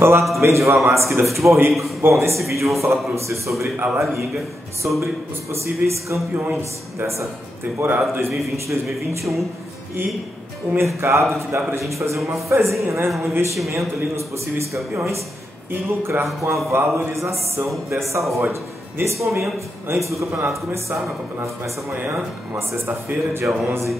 Olá, tudo bem? Divan Masque da Futebol Rico. Bom, nesse vídeo eu vou falar para você sobre a La Liga, sobre os possíveis campeões dessa temporada 2020-2021 e o mercado que dá para a gente fazer uma fezinha, né? um investimento ali nos possíveis campeões e lucrar com a valorização dessa odd. Nesse momento, antes do campeonato começar, o campeonato começa amanhã, uma sexta-feira, dia 11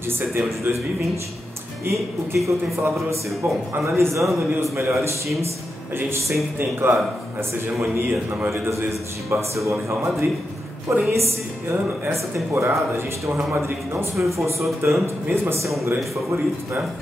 de setembro de 2020, e o que, que eu tenho que falar para você? Bom, analisando ali os melhores times, a gente sempre tem, claro, essa hegemonia, na maioria das vezes, de Barcelona e Real Madrid. Porém, esse ano, essa temporada, a gente tem um Real Madrid que não se reforçou tanto, mesmo assim é um grande favorito, né?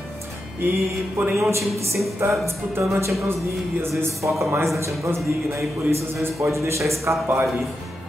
E, porém, é um time que sempre está disputando a Champions League, às vezes foca mais na Champions League, né? E por isso, às vezes, pode deixar escapar ali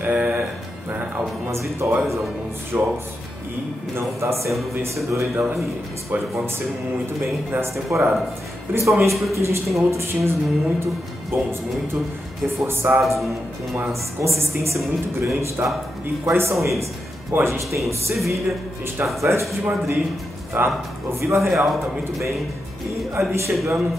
é, né, algumas vitórias, alguns jogos e não está sendo vencedor da La Liga. Isso pode acontecer muito bem nessa temporada. Principalmente porque a gente tem outros times muito bons, muito reforçados, com uma consistência muito grande, tá? E quais são eles? Bom, a gente tem o Sevilha, a gente tem o Atlético de Madrid, tá? O Vila Real está muito bem, e ali chegando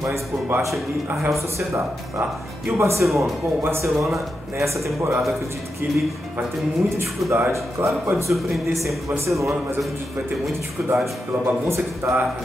mais por baixo ali a Real Sociedade, tá? E o Barcelona? Bom, o Barcelona nessa temporada acredito que ele vai ter muita dificuldade. Claro, pode surpreender sempre o Barcelona, mas eu acredito que vai ter muita dificuldade pela bagunça que tá,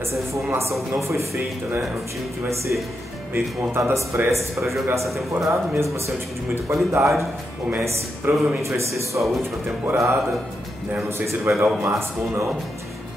essa reformulação que não foi feita, né? É um time que vai ser meio que montado às pressas para jogar essa temporada, mesmo assim é um time de muita qualidade. O Messi provavelmente vai ser sua última temporada, né? Não sei se ele vai dar o máximo ou não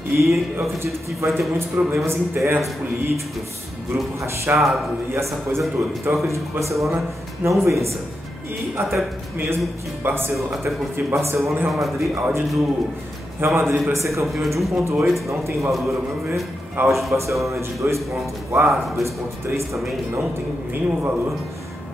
e eu acredito que vai ter muitos problemas internos, políticos, grupo rachado e essa coisa toda. Então eu acredito que o Barcelona não vença. E até mesmo que Barcelona, até porque Barcelona e Real Madrid, a odd do Real Madrid para ser campeão é de 1.8 não tem valor ao meu ver. A odd do Barcelona é de 2.4, 2.3 também não tem mínimo valor.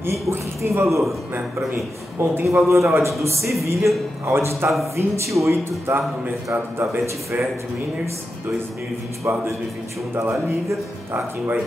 E o que, que tem valor, né, para mim? Bom, tem valor a odd do Sevilha, a odd está 28, tá, no mercado da Betfair de Winners 2020/2021 da La Liga, tá? Quem vai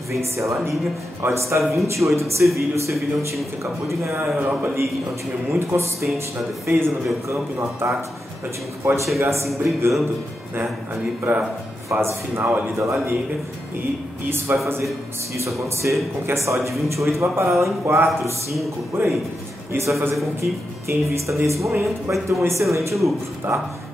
vencer a La Liga. A odd está 28 do Sevilha. O Sevilha é um time que acabou de ganhar a Europa League, é um time muito consistente na defesa, no meio campo e no ataque. É um time que pode chegar assim brigando, né, ali para fase final ali da La Liga e isso vai fazer, se isso acontecer, com que essa odd de 28 vá parar lá em 4, 5, por aí. Isso vai fazer com que quem invista nesse momento vai ter um excelente lucro, tá?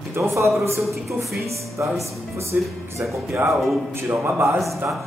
Então eu vou falar para você o que, que eu fiz, tá? E se você quiser copiar ou tirar uma base, tá?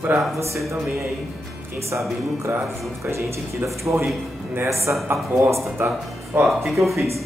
Para você também aí, quem sabe, lucrar junto com a gente aqui da Futebol Rico nessa aposta, tá? Ó, o que, que eu fiz?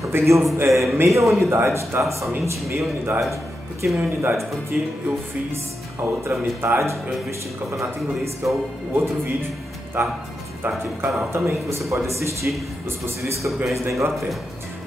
Eu peguei é, meia unidade, tá? Somente meia unidade que minha unidade? Porque eu fiz a outra metade, eu investi no campeonato inglês, que é o, o outro vídeo, tá? Que está aqui no canal também, que você pode assistir os possíveis campeões da Inglaterra.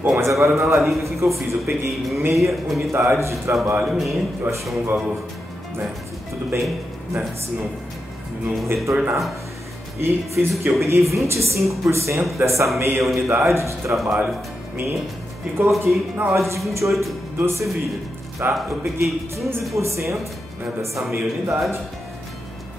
Bom, mas agora na La Liga, o que, que eu fiz? Eu peguei meia unidade de trabalho minha, que eu achei um valor, né, tudo bem, né, se não, não retornar. E fiz o que? Eu peguei 25% dessa meia unidade de trabalho minha e coloquei na odd de 28 do Sevilha tá? Eu peguei 15% né, dessa meia unidade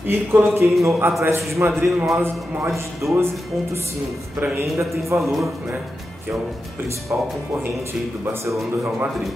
e coloquei no Atlético de Madrid numa odd de 12.5. Para mim ainda tem valor, né? Que é o principal concorrente aí do Barcelona do Real Madrid.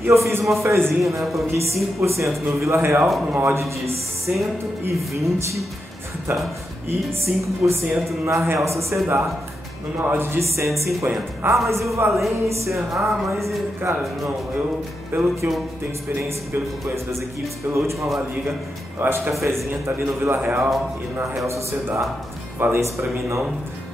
E eu fiz uma fezinha, né? Coloquei 5% no Vila Real, numa odd de 120, tá? E 5% na Real Sociedade numa odd de 150. Ah, mas e o Valência? Ah, mas cara, não, eu pelo que eu tenho experiência, pelo que eu conheço das equipes, pela última La Liga, eu acho que a Fezinha tá ali no Vila Real e na Real Sociedade. Valência para mim não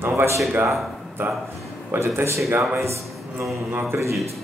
não vai chegar, tá? Pode até chegar, mas não, não acredito.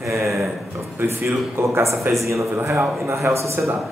É, eu prefiro colocar essa fezinha no Vila Real e na Real Sociedade.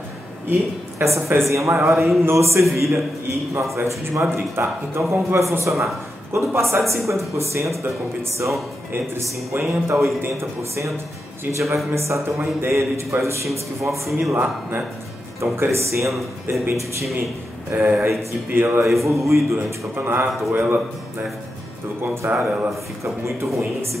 E essa fezinha maior aí no Sevilha e no Atlético de Madrid, tá? Então como que vai funcionar? Quando passar de 50% da competição, entre 50% a 80%, a gente já vai começar a ter uma ideia de quais os times que vão afunilar, né? Estão crescendo, de repente o time, é, a equipe ela evolui durante o campeonato, ou ela, né, pelo contrário, ela fica muito ruim, se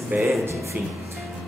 perde, enfim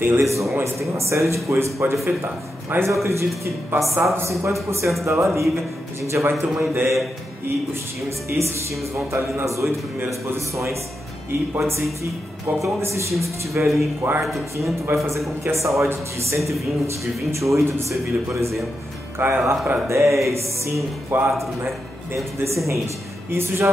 tem lesões, tem uma série de coisas que pode afetar. Mas eu acredito que passado 50% da La Liga, a gente já vai ter uma ideia e os times, esses times vão estar ali nas oito primeiras posições e pode ser que qualquer um desses times que estiver ali em quarto, quinto, vai fazer com que essa odd de 120, de 28 do Sevilha, por exemplo, caia lá para 10, 5, 4, né, dentro desse range. Isso já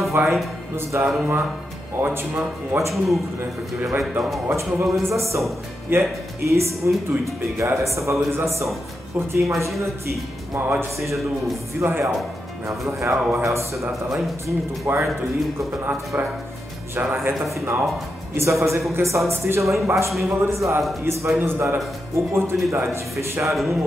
vai nos dar uma ótima, um ótimo lucro, né, porque já vai dar uma ótima valorização. E é esse o intuito, pegar essa valorização. Porque imagina que uma odd seja do Vila Real, né, a Real a Real Sociedade está lá em quinto, quarto ali no campeonato para já na reta final isso vai fazer com que a sala esteja lá embaixo bem valorizada. Isso vai nos dar a oportunidade de fechar uma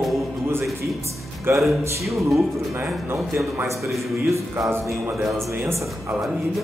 ou duas equipes, garantir o lucro, né? não tendo mais prejuízo caso nenhuma delas vença a La Liga,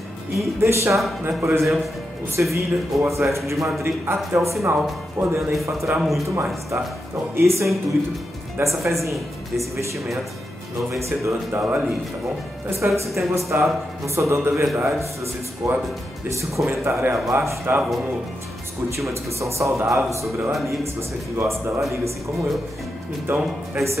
e deixar, né, por exemplo, o Sevilha ou o Atlético de Madrid até o final, podendo aí faturar muito mais. Tá? Então esse é o intuito dessa fezinha, desse investimento no vencedor da La Liga, tá bom? Então espero que você tenha gostado. Não sou dono da verdade, se você discorda, deixe seu comentário aí abaixo, tá? Vamos discutir uma discussão saudável sobre a La Liga, se você gosta da La Liga, assim como eu. Então é isso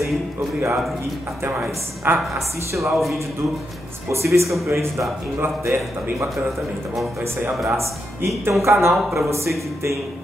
aí, obrigado e até mais. Ah, assiste lá o vídeo dos possíveis campeões da Inglaterra, tá bem bacana também, tá bom? Então é isso aí, abraço. E tem um canal para você que tem,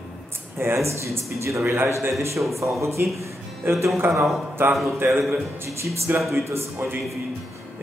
é, antes de despedir, na verdade, né, deixa eu falar um pouquinho eu tenho um canal tá, no Telegram de tips gratuitos, onde eu envio,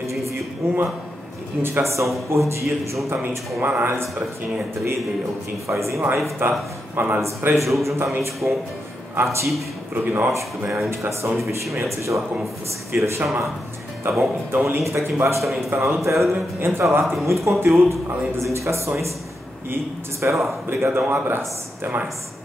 onde eu envio uma indicação por dia, juntamente com uma análise para quem é trader ou quem faz em live, tá? Uma análise pré-jogo, juntamente com a tip, o prognóstico, né? a indicação de investimento, seja lá como você queira chamar, tá bom? Então o link está aqui embaixo também do canal do Telegram, entra lá, tem muito conteúdo além das indicações e te espero lá. Obrigadão, um abraço, até mais.